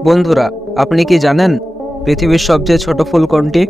বন্ধুরা, আপনি কি জানেন পৃথিবীর সবচেয়ে ছোট ফুল কোনটি?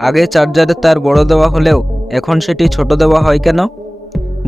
আগে চার্জারে তার বড় দেওয়া হলেও এখন সেটি ছোট দেওয়া হয় কেন?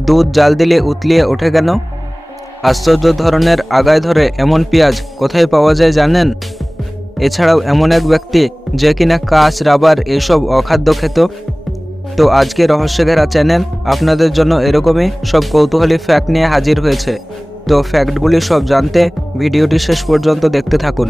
দুধ জাল দিলে উতলিয়ে ওঠে কেন? আশ্চর্য ধরনের আগায় ধরে এমন পেঁয়াজ কোথায় পাওয়া যায় জানেন? এছাড়াও এমন এক ব্যক্তি যে কিনা কাঁচ, রাবার এসব অখাদ্য খেত। তো আজকে রহস্য ঘেরা চ্যানেল আপনাদের জন্য এরকমই সব কৌতূহলী ফ্যাক্ট নিয়ে হাজির হয়েছে। তো ফ্যাক্টগুলি সব জানতে ভিডিওটি শেষ পর্যন্ত দেখতে থাকুন।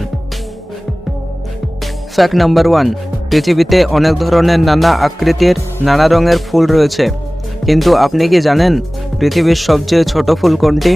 ফ্যাক্ট নাম্বার ওয়ান পৃথিবীতে অনেক ধরনের নানা আকৃতির নানা রঙের ফুল রয়েছে। কিন্তু আপনি কি জানেন পৃথিবীর সবচেয়ে ছোট ফুল কোনটি?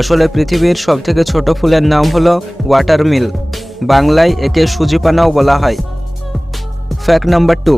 আসলে পৃথিবীর সবথেকে ছোট ফুলের নাম হলো ওয়াটারমিল বাংলায় একে সুজিপানাও বলা হয়। ফ্যাক্ট নাম্বার টু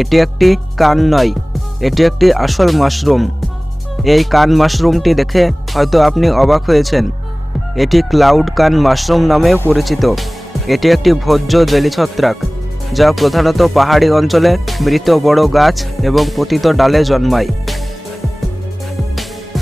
এটি একটি কান নয়, এটি একটি আসল মাশরুম এই কান মাশরুমটি দেখে হয়তো আপনি অবাক হয়েছেন। এটি ক্লাউড কান মাশরুম নামেও পরিচিত। এটি একটি ভোজ্য জেলি ছত্রাক যা প্রধানত পাহাড়ি অঞ্চলে মৃত বড় গাছ এবং পতিত ডালে জন্মায়।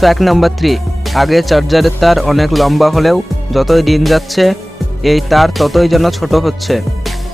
ফ্যাক্ট নাম্বার থ্রি আগে চার্জারের তার অনেক লম্বা হলেও যতই দিন যাচ্ছে, এই তার ততই যেন ছোট হচ্ছে।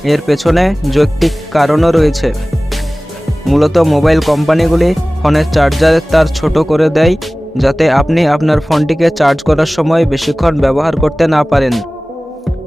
এর পেছনে যৌক্তিক কারণও রয়েছে। মূলত মোবাইল কোম্পানিগুলি ফোনের চার্জারের তার ছোট করে দেয়, যাতে আপনি আপনার ফোনটিকে চার্জ করার সময় বেশিক্ষণ ব্যবহার করতে না পারেন।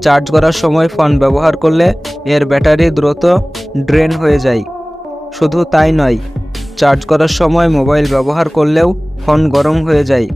চার্জ করার সময় ফোন ব্যবহার করলে এর ব্যাটারি দ্রুত ড্রেন হয়ে যায়। শুধু তাই নয়, চার্জ করার সময় মোবাইল ব্যবহার করলেও ফোন গরম হয়ে যায়।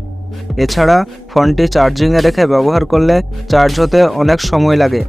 এছাড়া, ফোনটি চার্জিংয়ে রেখে ব্যবহার করলে চার্জ হতে অনেক সময় লাগে।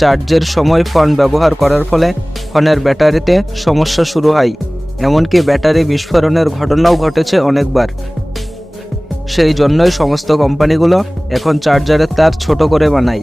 চার্জের সময় ফোন ব্যবহার করার ফলে ফোনের ব্যাটারিতে সমস্যা শুরু হয়, এমনকি ব্যাটারি বিস্ফোরণের ঘটনাও ঘটেছে অনেকবার। সেই জন্যই সমস্ত কোম্পানিগুলো এখন চার্জারের তার ছোট করে বানায়।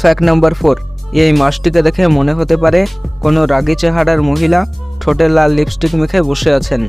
ফ্যাক্ট নাম্বার ফোর, এই মাছটিকে দেখে মনে হতে পারে কোনো রাগী চেহারার মহিলা ঠোঁটে লাল লিপস্টিক মেখে বসে আছেন।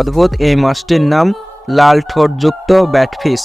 অদ্ভুত এই মাছটির নাম লাল ঠোঁটযুক্ত ব্যাটফিশ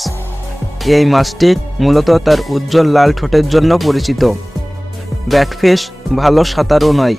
এই মাছটি মূলত তার উজ্জ্বল লাল ঠোঁটের জন্য পরিচিত। ব্যাটফিশ ভালো সাঁতারও নয়।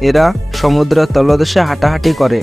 এরা সমুদ্রের তলদেশে হাঁটাহাঁটি করে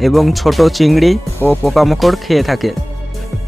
এবং ছোট চিংড়ি ও পোকামাকড় খেয়ে থাকে।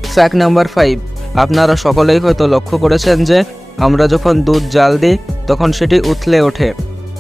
ফ্যাক্ট নাম্বার ফাইভ আপনারা সকলেই হয়তো লক্ষ্য করেছেন যে আমরা যখন দুধ জাল দিই, তখন সেটি উথলে ওঠে।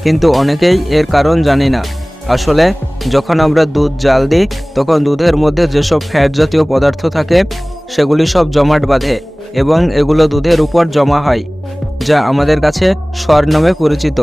কিন্তু অনেকেই এর কারণ জানি না। আসলে, যখন আমরা দুধ জাল দিই, তখন দুধের মধ্যে যেসব ফ্যাট জাতীয় পদার্থ থাকে, সেগুলি সব জমাট বাঁধে এবং এগুলো দুধের উপর জমা হয়। যা আমাদের কাছে স্বর নামে পরিচিত।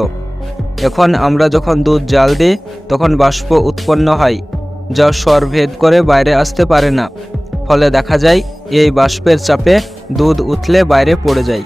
এখন আমরা যখন দুধ জাল দিই, তখন বাষ্প উৎপন্ন হয়, যা স্বর ভেদ করে বাইরে আসতে পারে না। ফলে দেখা যায়, এই বাষ্পের চাপে দুধ উঠলে বাইরে পড়ে যায়।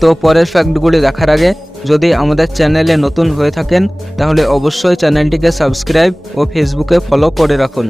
তো পরের ফ্যাক্টগুলি দেখার আগে, যদি আমাদের চ্যানেলে নতুন হয়ে থাকেন, তাহলে অবশ্যই চ্যানেলটিকে সাবস্ক্রাইব ও ফেসবুকে ফলো করে রাখুন।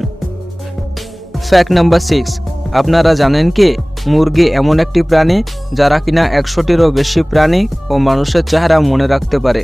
ফ্যাক্ট নাম্বার সিক্স আপনারা জানেন কি? মুরগি এমন একটি প্রাণী যারা কিনা একশোটিরও বেশি প্রাণী ও মানুষের চেহারা মনে রাখতে পারে।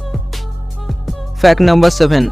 ফ্যাক্ট নাম্বার সেভেন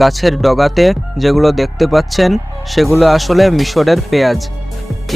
গাছের ডগাতে যেগুলো দেখতে পাচ্ছেন, সেগুলো আসলে মিশরের পেঁয়াজ।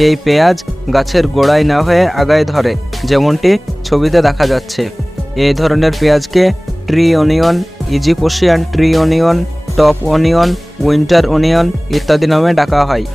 এই পেঁয়াজ গাছের গোড়ায় না হয়ে আগায় ধরে, যেমনটি ছবিতে দেখা যাচ্ছে। এই ধরনের পেঁয়াজকে tree onion, Egyptian tree onion, top onion, winter onion ইত্যাদি নামে ডাকা হয়।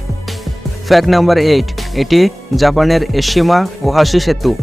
Fact number eight. এটি জাপানের এশিমা ওহাশি সেতু।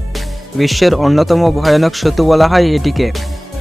বিশ্বের অন্যতম ভয়ানক সেতু বলা হয় এটিকে।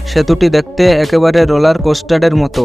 সেতুটি দেখতে একেবারে রোলার কোস্টারের মতো।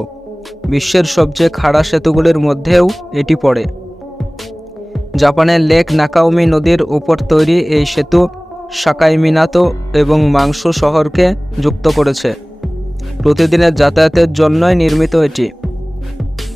বিশ্বের সবচেয়ে খাড়া সেতুগুলির মধ্যেও এটি পড়ে। জাপানের লেক নাকাউমি নদীর উপর তৈরি এই সেতু সাকাই মিনাতো এবং মাংসু শহরকে যুক্ত করেছে। প্রতিদিনের যাতায়াতের জন্যই নির্মিত এটি।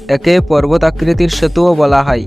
একে পর্বত আকৃতির সেতুও বলা হয়।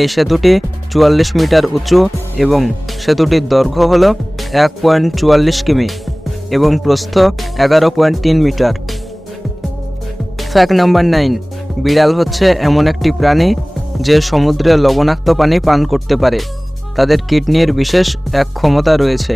এই সেতুটি চুয়াল্লিশ মিটার উঁচু এবং সেতুটির দৈর্ঘ্য হল এক পয়েন্ট চুয়াল্লিশ কিমি এবং প্রস্থ এগারো পয়েন্ট তিন মিটার। ফ্যাক্ট নাম্বার নাইন বিড়াল হচ্ছে এমন একটি প্রাণী যে সমুদ্রে লবণাক্ত পানি পান করতে পারে। তাদের কিডনির বিশেষ এক ক্ষমতা রয়েছে,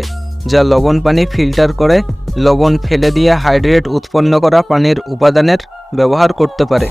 যা লবণ পানি ফিল্টার করে লবণ ফেলে দিয়ে হাইড্রেট উৎপন্ন করা পানির উপাদানের ব্যবহার করতে পারে।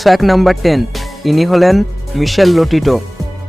ফ্যাক্ট নাম্বার টেন ইনি হলেন মিশেল লোটিটো।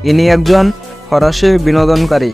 ইনি একজন ফরাসি বিনোদনকারী।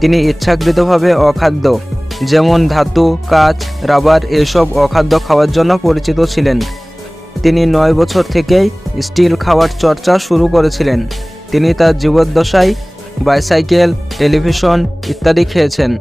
তিনি ইচ্ছাকৃতভাবে অখাদ্য, যেমন ধাতু, কাঁচ, রাবার এসব অখাদ্য খাওয়ার জন্য পরিচিত ছিলেন। তিনি নয় বছর থেকেই স্টিল খাওয়ার চর্চা শুরু করেছিলেন। তিনি তার জীবদ্দশায় বাইসাইকেল, টেলিভিশন ইত্যাদি খেয়েছেন।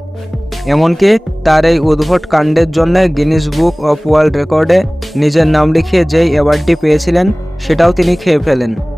এমনকি তার এই উদ্ভট কাণ্ডের জন্য গিনিস বুক অফ ওয়ার্ল্ড রেকর্ডে নিজের নাম লিখিয়ে যেই অ্যাওয়ার্ডটি পেয়েছিলেন, সেটাও তিনি খেয়ে ফেলেন।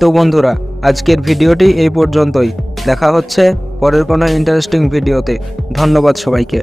তো বন্ধুরা আজকের ভিডিওটি এই পর্যন্তই। দেখা হচ্ছে পরের কোনো ইন্টারেস্টিং ভিডিওতে ধন্যবাদ সবাইকে।